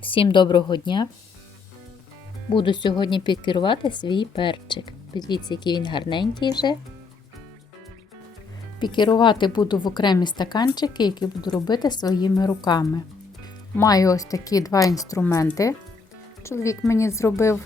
Всім доброго дня! Буду сьогодні пікірувати свій перчик. Подивіться, який він гарненький вже. Пікірувати буду в окремі стаканчики, які буду робити своїми руками. Маю ось такі два інструменти. Чоловік мені зробив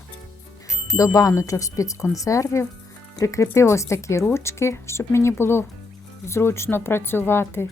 до баночок з-під консервів. Прикріпив ось такі ручки, щоб мені було зручно працювати.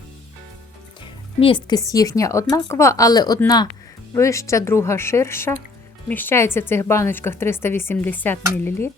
Місткість їхня однакова, але одна вища, друга ширша. Вміщається в цих баночках 380 мл.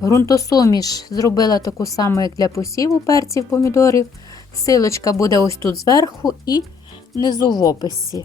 Грунтосуміш зробила таку саму, як для посіву перців помідорів. Силочка буде ось тут зверху і внизу в описі.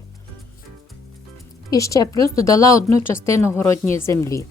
І ще плюс додала одну частину городньої землі.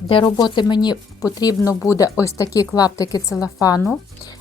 Для роботи мені потрібно буде ось такі клаптики целофану.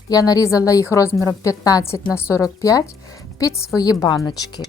Я нарізала їх розміром 15 на 45 під свої баночки.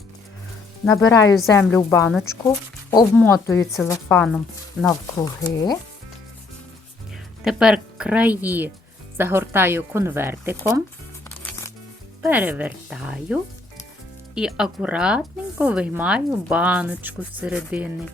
Набираю землю в баночку, обмотую целофаном навкруги. Тепер краї загортаю конвертиком, перевертаю і акуратненько виймаю баночку з середини.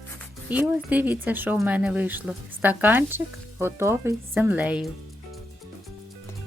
І ось дивіться, що в мене вийшло. Стаканчик готовий з землею.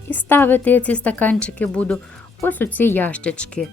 І ставити я ці стаканчики буду ось у ці ящички.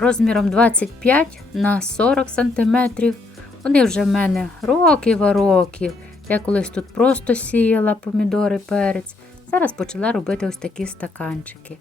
Розміром 25 на 40 см. Вони вже в мене років а років. Я колись тут просто сіяла помідори, перець. Зараз почала робити ось такі стаканчики.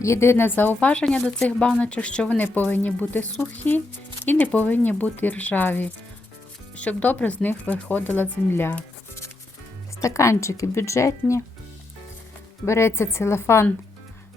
Єдине зауваження до цих баночок, що вони повинні бути сухі і не повинні бути ржаві, щоб добре з них виходила земля. Стаканчики бюджетні. Береться целофан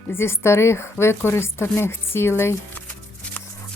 зі старих використаних цілей.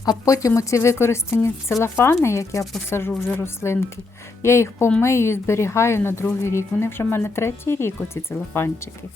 А потім оці використані целофани, як я посажу вже рослинки, я їх помию і зберігаю на другий рік. Вони вже в мене третій рік, оці целофанчики.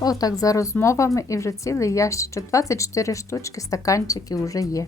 Отак за розмовами і вже цілий ящичок. 24 штучки стаканчиків вже є.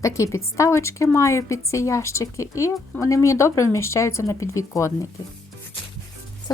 Такі підставочки маю під ці ящики, і вони мені добре вміщаються на підвіконники.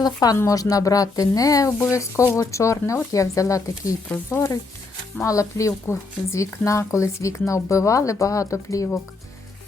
Целофан можна брати не обов'язково чорний. От я взяла такий прозорий, мала плівку з вікна, колись вікна оббивали багато плівок.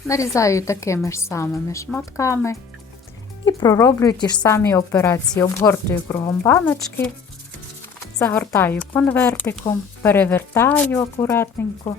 Нарізаю такими ж самими шматками і пророблюю ті ж самі операції. Обгортую кругом баночки, загортаю конвертиком, перевертаю акуратненько.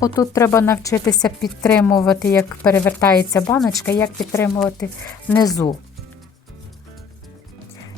Отут треба навчитися підтримувати, як перевертається баночка, як підтримувати внизу.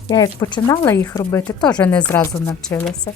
Я як починала їх робити, теж не зразу навчилася.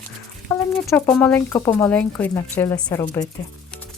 Але нічого, помаленько-помаленько і навчилася робити.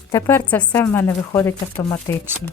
Тепер це все в мене виходить автоматично.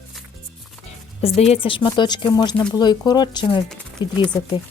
Здається, шматочки можна було і коротшими відрізати.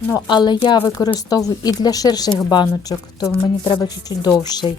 Ну, але я використовую і для ширших баночок, то мені треба чуть-чуть довший.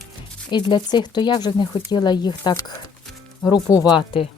І для цих, то я вже не хотіла їх так групувати.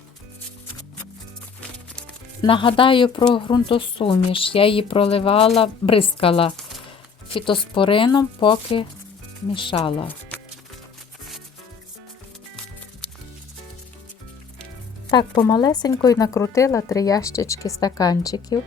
Нагадаю про ґрунтосуміш. Я її проливала, бризкала фітоспорином, поки мішала. Так, помалесенько і накрутила три ящички стаканчиків.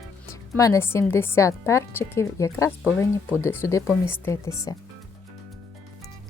У мене 70 перчиків, якраз повинні сюди поміститися.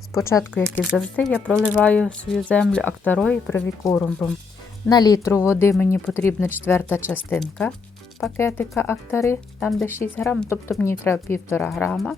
Спочатку, як і завжди, я проливаю свою землю актарою провікурумбом. На літру води мені потрібна четверта частинка пакетика актари, там де 6 грам, тобто мені треба 1,5 грама.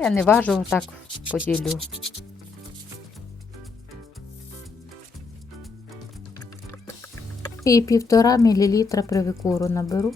Я не важу, так поділю. І 1,5 мл привікуру наберу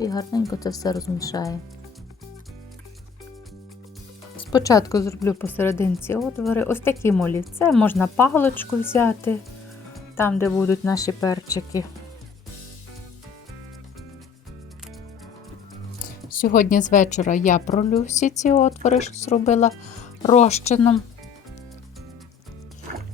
і гарненько це все розмішаю. Спочатку зроблю посерединці отвори. Ось такі молі. Це можна паличку взяти, там, де будуть наші перчики. Сьогодні з вечора я пролю всі ці отвори, що зробила розчином.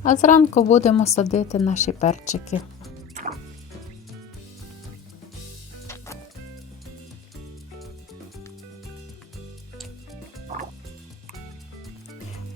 А зранку будемо садити наші перчики.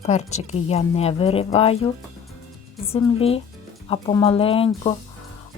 Перчики я не вириваю з землі, а помаленьку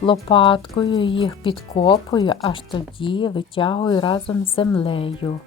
лопаткою їх підкопую, аж тоді витягую разом з землею.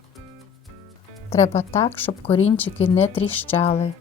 Треба так, щоб корінчики не тріщали.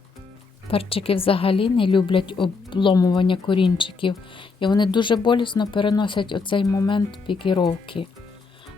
Перчики взагалі не люблять обломування корінчиків, і вони дуже болісно переносять оцей момент пікіровки.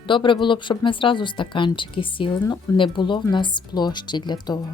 Добре було б, щоб ми зразу стаканчики сіли, ну не було в нас площі для того.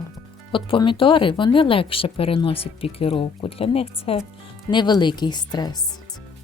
От помідори вони легше переносять пікіровку. Для них це невеликий стрес.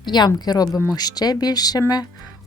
Ямки робимо ще більшими,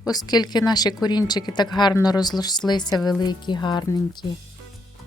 оскільки наші корінчики так гарно розрослися, великі, гарненькі.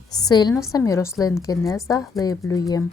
Сильно самі рослинки не заглиблюємо.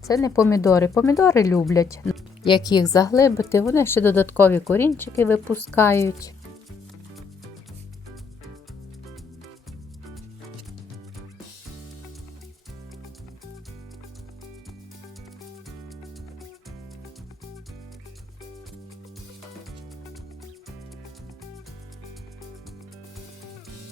Це не помідори. Помідори люблять. Як їх заглибити, вони ще додаткові корінчики випускають.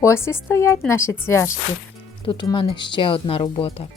Ось і стоять наші цвяшки. Тут у мене ще одна робота.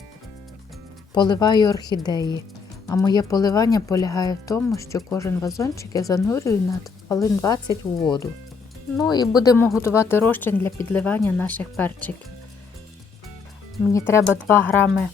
Поливаю орхідеї. А моє поливання полягає в тому, що кожен вазончик я занурюю на хвилин 20 у воду. Ну і будемо готувати розчин для підливання наших перчиків. Мені треба 2 грами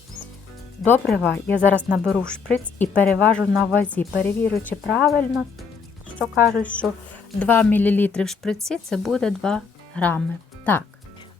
добрива. Я зараз наберу шприц і переважу на вазі. Перевірю, чи правильно, що кажуть, що 2 мл в шприці це буде 2 грами. Так.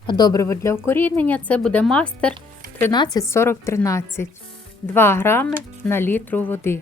А добриво для укорінення це буде мастер 134013. 2 грами на літру води.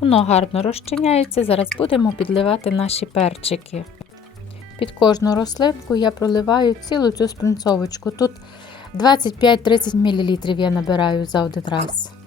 Воно гарно розчиняється. Зараз будемо підливати наші перчики. Під кожну рослинку я проливаю цілу цю спринцовочку. Тут 25-30 мл я набираю за один раз.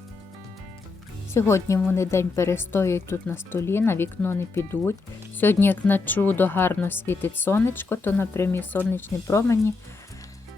Сьогодні вони день перестоять тут на столі, на вікно не підуть. Сьогодні, як на чудо, гарно світить сонечко, то на прямі сонячні промені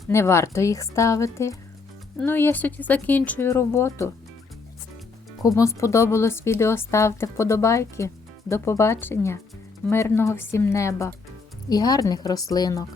не варто їх ставити. Ну, я сьогодні закінчую роботу. Кому сподобалось відео, ставте вподобайки. До побачення, мирного всім неба і гарних рослинок.